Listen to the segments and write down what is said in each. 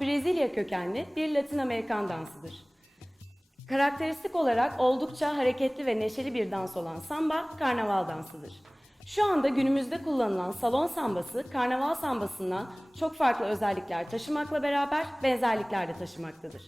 Brezilya kökenli bir Latin Amerikan dansıdır. Karakteristik olarak oldukça hareketli ve neşeli bir dans olan samba, karnaval dansıdır. Şu anda günümüzde kullanılan salon sambası, karnaval sambasından çok farklı özellikler taşımakla beraber benzerlikler de taşımaktadır.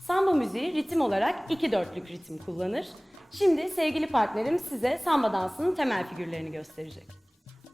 Samba müziği ritim olarak iki dörtlük ritim kullanır. Şimdi sevgili partnerim size samba dansının temel figürlerini gösterecek.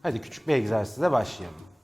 Hadi küçük bir egzersizle başlayalım.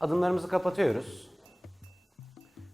Adımlarımızı kapatıyoruz.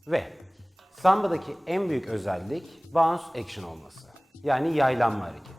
Ve sambadaki en büyük özellik bounce action olması. Yani yaylanma hareketi.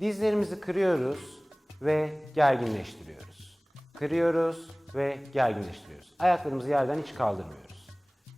Dizlerimizi kırıyoruz ve gerginleştiriyoruz. Kırıyoruz ve gerginleştiriyoruz. Ayaklarımızı yerden hiç kaldırmıyoruz.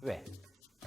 Ve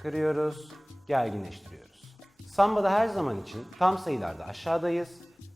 kırıyoruz, gerginleştiriyoruz. Sambada her zaman için tam sayılarda aşağıdayız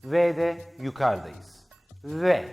ve de yukarıdayız. Ve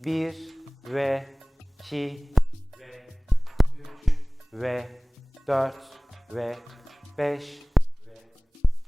1 ve 2 4 ve 5 ve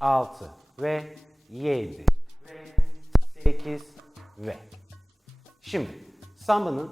6 ve 7 ve 8 ve Şimdi sambanın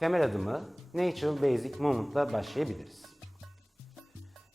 temel adımı Natural Basic Movement'la başlayabiliriz.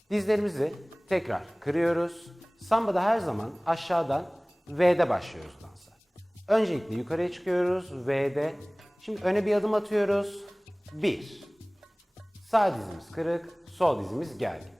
Dizlerimizi tekrar kırıyoruz. Sambada her zaman aşağıdan V'de başlıyoruz dansa. Öncelikle yukarıya çıkıyoruz V'de. Şimdi öne bir adım atıyoruz. 1. Sağ dizimiz kırık, sol dizimiz gergin.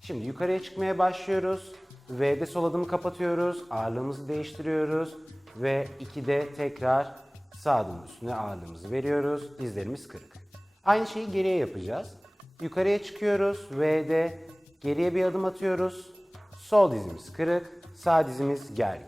Şimdi yukarıya çıkmaya başlıyoruz. V'de sol adımı kapatıyoruz. Ağırlığımızı değiştiriyoruz. Ve 2'de tekrar sağ adımın üstüne ağırlığımızı veriyoruz. Dizlerimiz kırık. Aynı şeyi geriye yapacağız. Yukarıya çıkıyoruz. V'de geriye bir adım atıyoruz. Sol dizimiz kırık, sağ dizimiz gergin.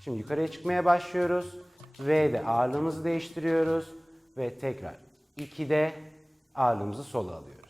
Şimdi yukarıya çıkmaya başlıyoruz. V'de ağırlığımızı değiştiriyoruz. Ve tekrar 2'de ağırlığımızı sola alıyoruz.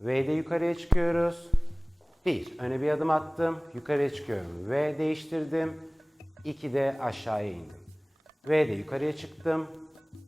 V'de yukarıya çıkıyoruz. 1. Öne bir adım attım. Yukarıya çıkıyorum. V değiştirdim. 2'de aşağıya indim. V'de yukarıya çıktım.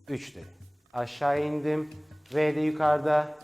3'te aşağıya indim. V'de yukarıda.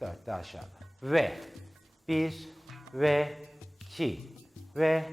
4'te aşağıda. V. 1 ve 2 ve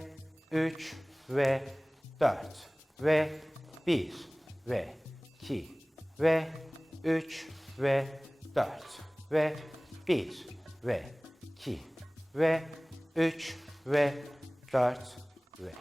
3 ve 4 ve 1 ve 2 ve 3 ve 4 ve 1 ve 2 ve 3 ve 4 ve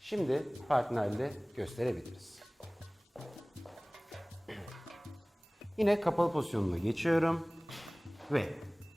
Şimdi partnerle gösterebiliriz. Yine kapalı pozisyonuna geçiyorum ve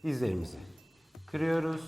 dizlerimizi kırıyoruz.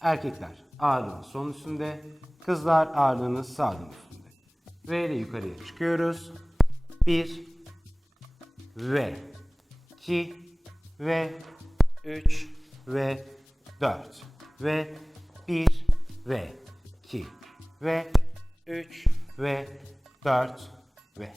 Erkekler ağırlığın sol üstünde, kızlar ağırlığının sağ üstünde. V ile yukarıya çıkıyoruz. 1 ve 2 ve 3 ve 4 ve 1 ve 2 ve 3 ve 4 ve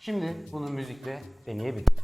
Şimdi bunu müzikle deneyebiliriz.